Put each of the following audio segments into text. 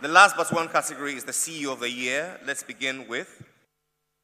The last but one category is the CEO of the year. Let's begin with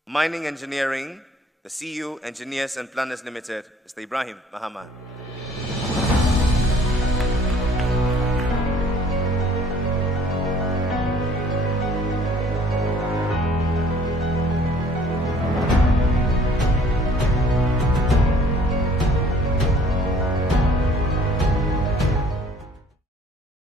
mining engineering, the CEO, Engineers and Planners Limited, Mr. Ibrahim Mahama.